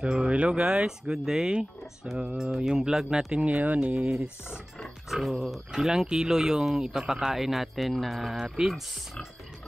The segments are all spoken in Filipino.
So, hello guys, good day. So, yung vlog natin ngayon is so ilang kilo yung ipapakain natin na feeds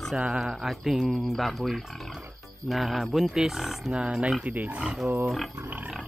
sa ating baboy na buntis na 90 days. So,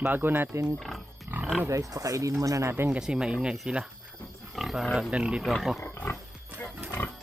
bago natin ano guys, pakainin muna natin kasi maingay sila pag nandito ako.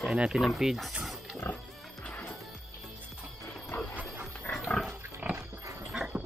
Kain natin ng feeds.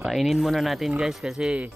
Kainin muna natin guys kasi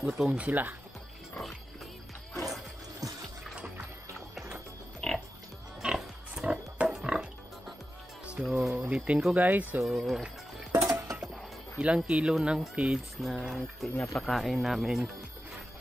gutom sila. So, ulitin ko guys. So, ilang kilo ng feeds na pinapakain namin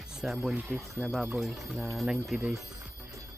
sa buntis na baboy na 90 days.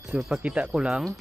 So, pakita ko lang.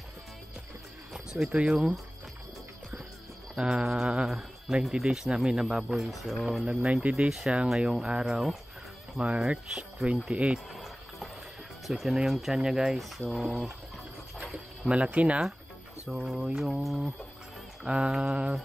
So, ito yung ah 90 days namin na baboy. So, nag 90 days siya ngayong araw, March 28. So, ito na yung tiyan niya guys. So, malaki na. So, yung ah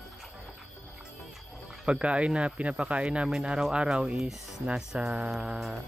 pagkain na pinapakain namin araw-araw is nasa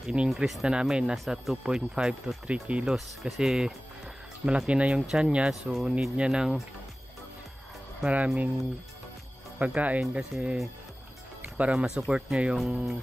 in-increase na namin nasa 2.5 to 3 kilos kasi malaki na yung tiyan niya so need niya ng maraming pagkain kasi para masupport niya yung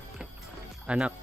anak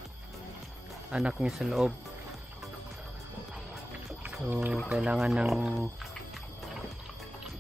anak niya sa loob. So kailangan ng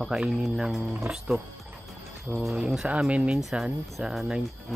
pakainin ng husto. So yung sa amin minsan sa 90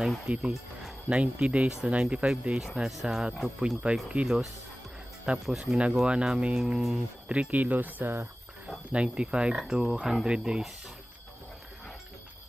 90 days to 95 days nasa 2.5 kilos. Tapos ginagawa naming 3 kilos sa 95 to 100 days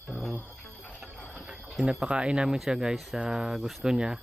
So, pinapakain namin siya guys sa gusto niya.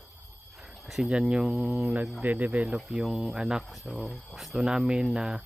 Kasi dyan yung nagde-develop yung anak. So, gusto namin na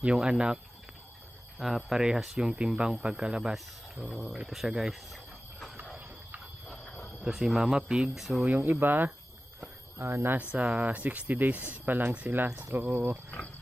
yung anak ah, parehas yung timbang pagkalabas. So, ito siya guys. Ito si Mama Pig. So, yung iba ah, nasa 60 days pa lang sila. So,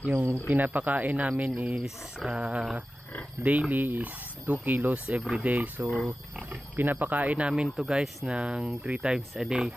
yung pinapakain namin is ah, daily is 2 kilos every day. So, pinapakain namin to guys ng 3 times a day.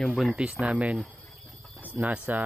Yung buntis namin nasa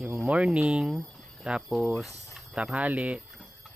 yung morning, tapos tanghali,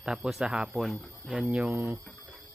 tapos sa hapon. Yan yung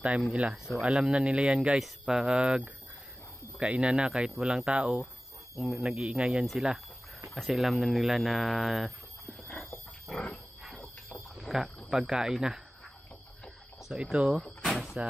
time nila. So, alam na nila yan guys pag kainan na kahit walang tao, um, nag-iingayan sila. Kasi alam na nila na ka pagkain na. So ito nasa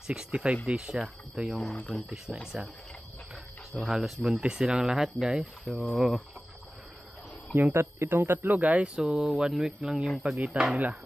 65 days siya. Ito yung buntis na isa. So halos buntis silang lahat, guys. So yung tat itong tatlo, guys, so one week lang yung pagitan nila.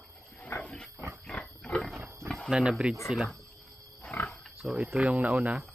Na na-breed sila. So ito yung nauna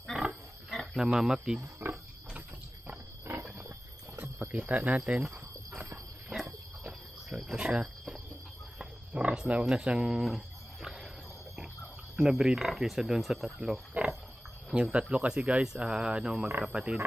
na mama pig. Pakita natin. So ito siya. Mas nauna siyang na-breed kaysa doon sa tatlo. Yung tatlo kasi guys, ah, ano, magkapatid.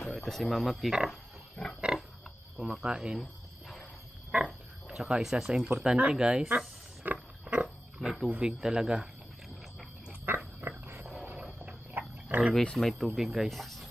So, ito si Mama Pig. Kumakain. Tsaka isa sa importante guys, may tubig talaga. Always may tubig guys.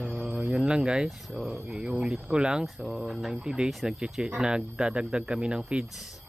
So, yun lang guys. So, iulit ko lang. So, 90 days nagdadagdag kami ng feeds.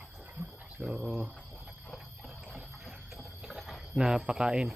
So, napakain.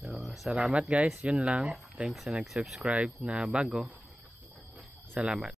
So, salamat guys. Yun lang. Thanks sa nag-subscribe na bago. Salamat.